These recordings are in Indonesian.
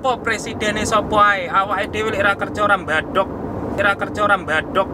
sopo presidennya sopo ae? Awake dhewe lek kerja ora mbadok. Ora kerja ora mbadok.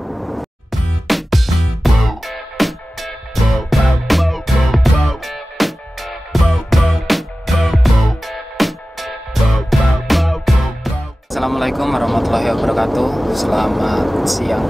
Assalamualaikum warahmatullahi wabarakatuh. Selamat siang.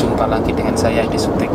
Jumpa lagi dengan saya di Sutik.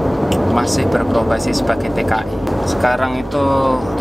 Masih berprofesi sebagai TKI Sekarang itu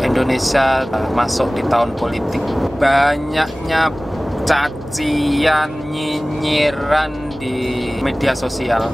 Indonesia masuk di tahun politik. Banyaknya cacian, nyinyiran di media sosial.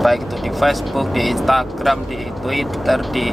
Baik itu di Facebook, di Instagram, di Twitter, di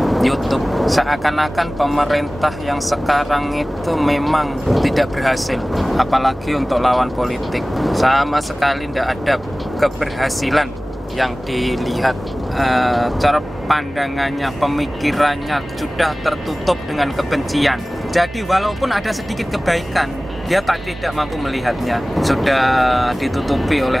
YouTube. Seakan-akan pemerintah yang sekarang itu memang tidak berhasil apalagi untuk lawan politik. Sama sekali tidak ada keberhasilan yang dilihat. Uh, cara pandangannya pemikirannya sudah tertutup dengan kebencian. Jadi walaupun ada sedikit kebaikan dia tak tidak mampu melihatnya. Sudah ditutupi oleh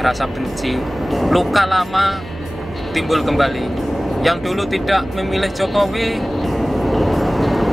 rasa benci. Luka lama timbul kembali. Yang dulu tidak memilih Jokowi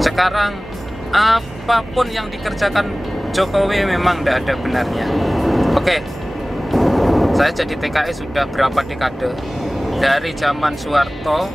sekarang apa pun yang dikerjakan Jokowi memang tidak ada benarnya. Oke saya jadi TKI sudah berapa dekade? Dari zaman Soeharto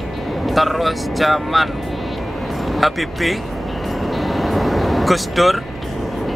terus zaman Habibie Gus Dur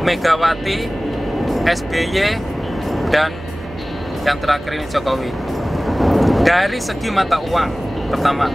Megawati SBY dan yang terakhir ini Jokowi. Dari segi mata uang pertama.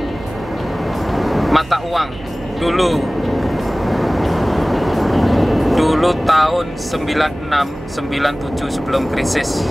Mata uang dulu. Dulu tahun 96 97 sebelum krisis.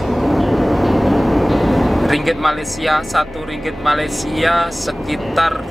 Ringgit Malaysia satu ringgit Malaysia sekitar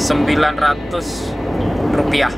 900 rupiah.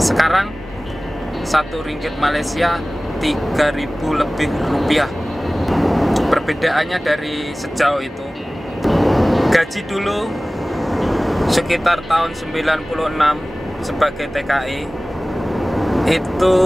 Sekarang satu ringgit Malaysia 3000 lebih rupiah. Perbedaannya dari sejauh itu gaji dulu sekitar tahun 96 sebagai TKI itu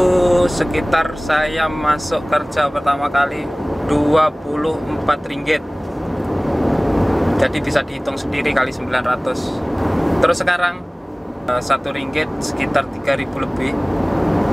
sekitar saya masuk kerja pertama kali 24 ringgit. Jadi bisa dihitung sendiri kali 900 terus sekarang eh, satu ringgit sekitar 3000 lebih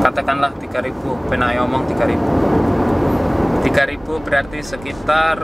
katakanlah 3000 pernah ngomong 3000 3000 berarti sekitar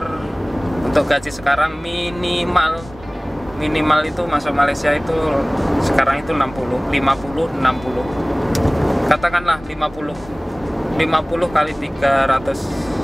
untuk gaji sekarang minimal minimal itu masuk Malaysia itu sekarang itu 60 50 60 katakanlah 50 50 kali 300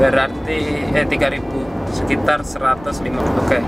berarti eh 3000 sekitar 150 oke.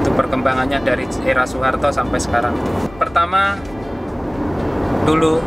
Itu perkembangannya dari era Soeharto sampai sekarang. Pertama dulu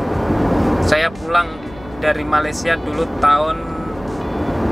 saya pulang dari Malaysia dulu tahun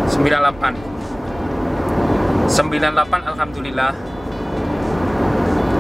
98 98 Alhamdulillah.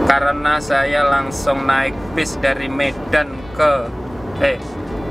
Karena saya langsung naik bis dari Medan ke eh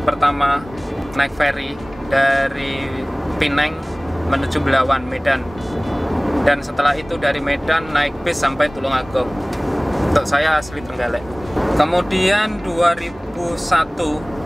pertama naik ferry dari Pineng menuju Belawan Medan. Dan setelah itu dari Medan naik bis sampai Tulungagung. Untuk saya asli Trenggalek. Kemudian 2001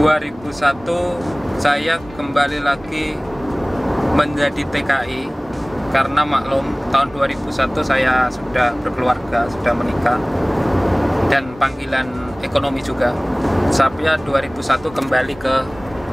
2001 saya kembali lagi menjadi TKI karena maklum tahun 2001 saya sudah berkeluarga, sudah menikah dan panggilan ekonomi juga. Saya 2001 kembali ke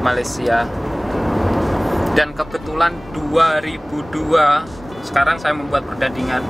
Malaysia. Dan kebetulan 2002 sekarang saya membuat perdandingan.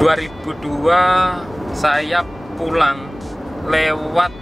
2002 saya pulang lewat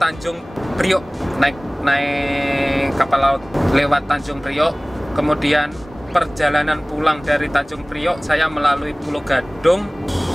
Tanjung Priok. Naik naik kapal laut lewat Tanjung Priok. Kemudian perjalanan pulang dari Tanjung Priok saya melalui Pulau Gadung.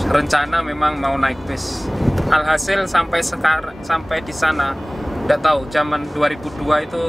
Rencana memang mau naik bis. Alhasil sampai sekarang sampai di sana tidak tahu zaman 2002 itu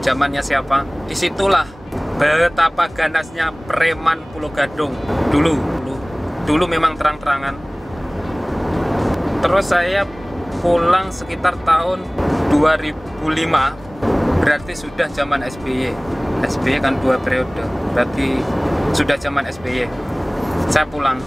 zamannya siapa? Di situlah betapa ganasnya preman Pulau Gadung. Dulu dulu dulu memang terang-terangan. Terus saya pulang sekitar tahun 2005 berarti sudah zaman SBY SBY kan dua periode berarti sudah zaman SBY saya pulang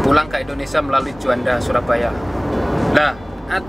pulang ke Indonesia melalui Juanda Surabaya. Nah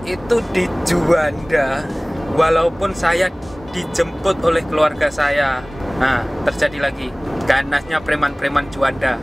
itu di Juanda walaupun saya dijemput oleh keluarga saya nah terjadi lagi. Ganasnya preman-preman Juanda.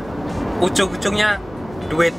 Ujung-ujungnya duit.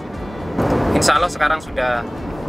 Insya Allah sekarang sudah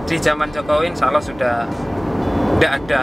di zaman Jokowi Insya Allah sudah tidak ada.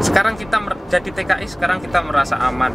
Sekarang kita jadi TKI sekarang kita merasa aman.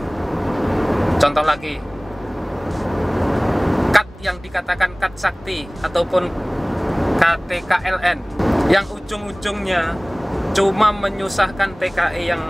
Contoh lagi kat yang dikatakan kat sakti ataupun KTKLN yang ujung-ujungnya cuma menyusahkan TKI yang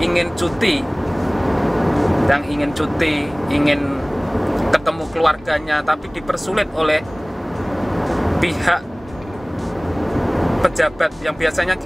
ingin cuti yang ingin cuti ingin ketemu keluarganya tapi dipersulit oleh pihak pejabat yang biasanya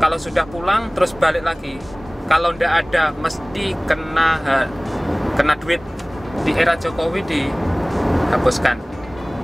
kalau sudah pulang terus balik lagi. Kalau ndak ada mesti kena kena duit di era Jokowi dihapuskan.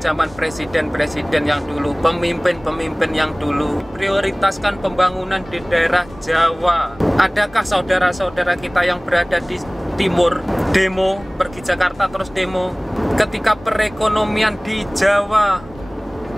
Zaman presiden-presiden yang dulu pemimpin-pemimpin yang dulu prioritaskan pembangunan di daerah Jawa. Adakah saudara-saudara kita yang berada di timur? Demo pergi Jakarta terus demo. Ketika perekonomian di Jawa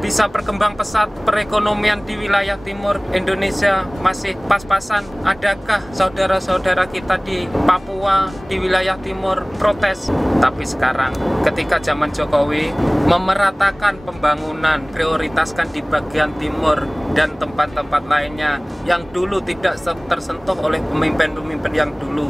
bisa berkembang pesat perekonomian di wilayah timur Indonesia masih pas-pasan. Adakah saudara-saudara kita di Papua di wilayah timur protes? Tapi sekarang ketika zaman Jokowi memeratakan pembangunan prioritaskan di bagian timur dan tempat-tempat lainnya yang dulu tidak tersentuh oleh pemimpin-pemimpin yang dulu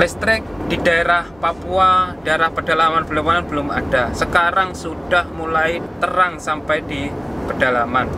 listrik di daerah Papua, daerah pedalaman pedalaman belum ada. Sekarang sudah mulai terang sampai di pedalaman.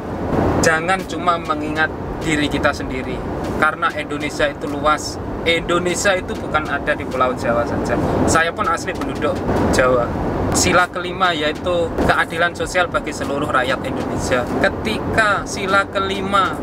Jangan cuma mengingat diri kita sendiri, karena Indonesia itu luas. Indonesia itu bukan ada di Pulau Jawa saja. Saya pun asli penduduk Jawa. Sila kelima yaitu keadilan sosial bagi seluruh rakyat Indonesia. Ketika sila kelima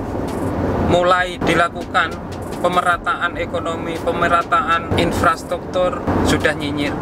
mulai dilakukan pemerataan ekonomi, pemerataan infrastruktur sudah nyinyir.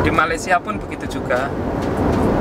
Di Malaysia pun begitu juga.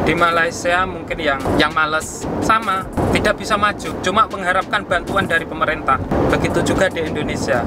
Di Malaysia mungkin yang yang males sama, tidak bisa maju, cuma mengharapkan bantuan dari pemerintah. Begitu juga di Indonesia.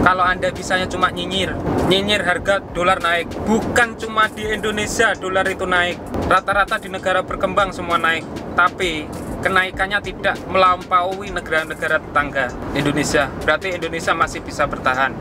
Kalau Anda bisanya cuma nyinyir, nyinyir harga dolar naik. Bukan cuma di Indonesia dolar itu naik. Rata-rata di negara berkembang semua naik. Tapi kenaikannya tidak melampaui negara-negara tetangga Indonesia. Berarti Indonesia masih bisa bertahan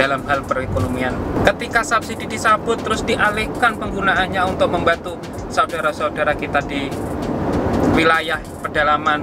dalam hal perekonomian. Ketika subsidi disabut terus dialihkan penggunaannya untuk membantu saudara-saudara kita di wilayah pedalaman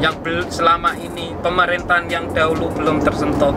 yang selama ini pemerintahan yang dahulu belum tersentuh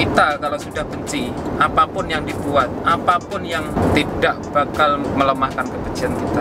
kita kalau sudah benci apa pun yang dibuat apa pun yang tidak bakal melemahkan kebencian kita.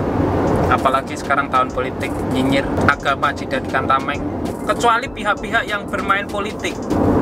Apalagi sekarang tahun politik nyinyir agama dijadikan tameng. Kecuali pihak-pihak yang bermain politik.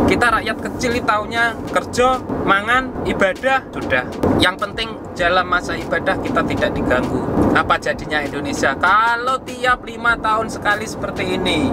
Kita rakyat kecil tahunya kerja mangan ibadah sudah. Yang penting dalam masa ibadah kita tidak diganggu. Apa jadinya Indonesia? Kalau tiap lima tahun sekali seperti ini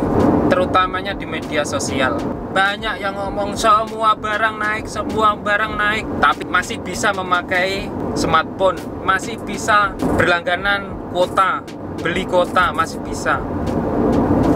terutamanya di media sosial. Banyak yang ngomong semua barang naik semua barang naik. Tapi masih bisa memakai smartphone masih bisa berlangganan kuota beli kota masih bisa.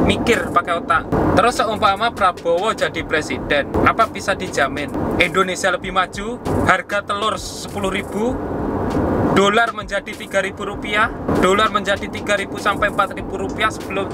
Mikir pakai otak. Terus seumpama Prabowo jadi presiden apa bisa dijamin? Indonesia lebih maju harga telur 10.000 dolar menjadi 3.000 rupiah dolar menjadi 3.000 sampai 4.000 rupiah sebelum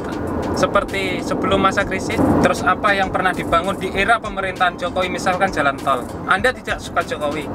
seperti sebelum masa krisis terus apa yang pernah dibangun di era pemerintahan Jokowi misalkan jalan tol Anda tidak suka Jokowi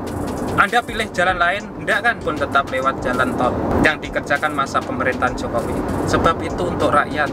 anda pilih jalan lain, enggak kan pun tetap lewat jalan tol yang dikerjakan masa pemerintahan Jokowi. Sebab itu untuk rakyat,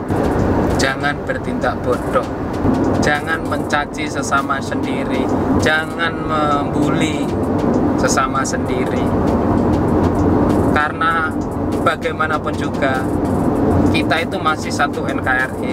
jangan bertindak bodoh. Jangan mencaci sesama sendiri, jangan membuli sesama sendiri. Karena bagaimanapun juga kita itu masih satu NKRI.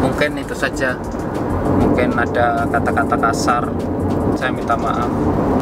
Mungkin itu saja. Mungkin ada kata-kata kasar. Saya minta maaf.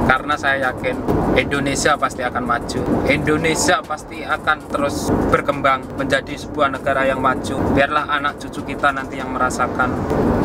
Karena saya yakin Indonesia pasti akan maju. Indonesia pasti akan terus berkembang menjadi sebuah negara yang maju. Biarlah anak cucu kita nanti yang merasakan.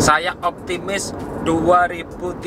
Saya optimis 2030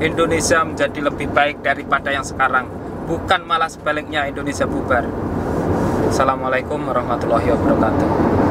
Indonesia menjadi lebih baik daripada yang sekarang bukan malah sebaliknya Indonesia bubar. Assalamualaikum warahmatullahi wabarakatuh